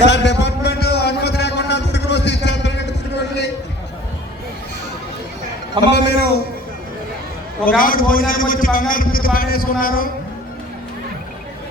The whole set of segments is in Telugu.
సార్ డిపార్ట్మెంట్ అనుమతి లేకుండా వస్తే అమ్మ. మీరు ఒక ఆవిడ భోజనానికి వచ్చి బంగారు పిత్తి పాడేసుకున్నారు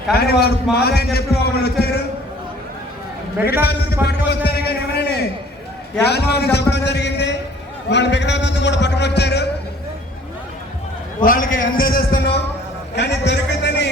కానీ వారు మాదని చెప్పి ఒకరు వచ్చారు. మిగతా పట్టుకొస్తారని కానీ యాజమాన్యం చెప్పడం జరిగింది. వాళ్ళు మిగతా దుద్ది కూడా పట్టుకొచ్చారు వాళ్ళకి అందజేస్తున్నాం. కానీ దొరికిందని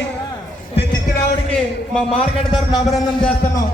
తెచ్చిచ్చిన ఆవిడకి మా మార్కెట్ తరఫున అభినందన చేస్తున్నాం.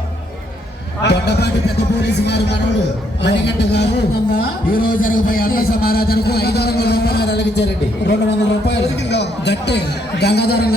దొడ్డపాటి పెద్ద పోలీసు గారు మనవడు మణిగంట గారు ఈ రోజు జరగబోయే అన్న సమారాధనకు ఐదు వందల రూపాయలు వెలిగించారండి రెండు వందల రూపాయలు. గట్టే గంగాధరం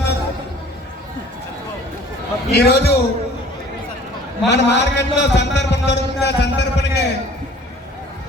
ఈరోజు మన మార్కెట్లో సందర్భం దొరుకుతుంది? ఆ సందర్భానికి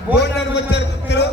భోజనానికి వచ్చారు భక్తులు.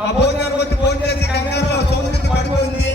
ఆ భోజనానికి వచ్చి భోజనం చేసి గంగాలో సోదరికి పడిపోయింది.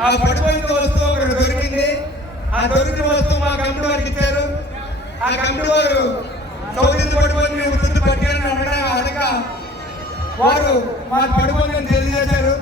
ఆ పడిపోయిన వస్తువు ఒకటి దొరికింది. ఆ దొరికిన వస్తువు మా కమిటీ వారికి ఇచ్చారు. ఆ కమిటీ వారు సౌదీకి పడిపోయింది మేము వృద్ధి పట్టారని అనగా అనగా వారు మాకు పడిపోయిందని తెలియజేశారు.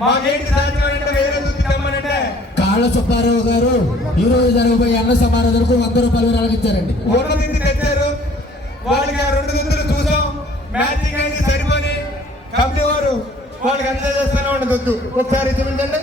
మాకేంటి సాధ్యమంటే వేరే వృత్తి తెమ్మనంటే? కాళ్ళ సుబ్బారావు గారు ఈ రోజు జరగబోయే అన్న సమారాధనకు వంద రూపాయలు వెలిగించారండి ఉన్నతించి తెచ్చారు. వాళ్ళకి ఆ రెండు దుద్దులు చూసాం. మ్యాచింగ్ అయింది సరిపోని కంపెనీ వారు వాళ్ళకి అందజేస్తూనే ఉండే దుద్దు ఒకసారి చూపించండి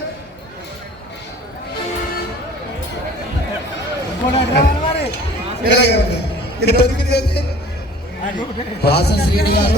శ్రీని గారు.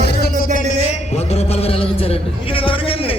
వంద రూపాయలు వెలిగించారండి ఇది దొరికింది.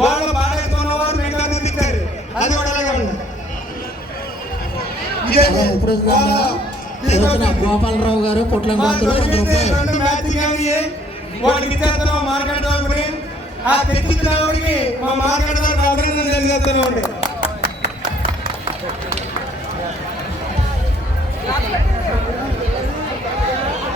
వాళ్ళు మిగతా ఇచ్చారు అది కూడా అలాగే ఉంది. ఇప్పుడు గోపాలరావు గారు పొట్లం మా గొంతులు వంద దొరికింది రూపాయలు. రెండు మ్యాచింగ్ అయ్యి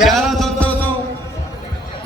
చాలా సంతోషం.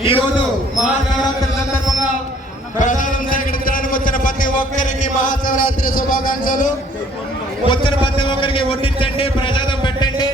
ఈరోజు మహాశివరాత్రి సందర్భంగా ప్రసాదం సేకరించడానికి వచ్చిన ప్రతి ఒక్కరికి మహాశివరాత్రి శుభాకాంక్షలు. వచ్చిన ప్రతి ఒక్కరికి వడ్డించండి ప్రసాదం పెట్టండి.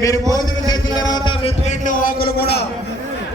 మీరు భోజనం చేసిన తర్వాత మీ ప్లేట్లు వాకులు కూడా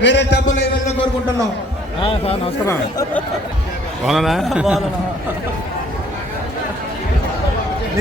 వేరే డబ్బులు ఏదైనా కోరుకుంటున్నాం. సార్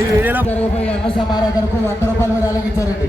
నమస్కారం బాగున్నా జరగబోయే అన్న సమారాధనకు వంద రూపాయలు వెలిగించారండి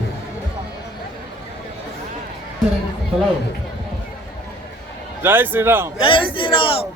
హలో. జై శ్రీరామ్. జై శ్రీరామ్.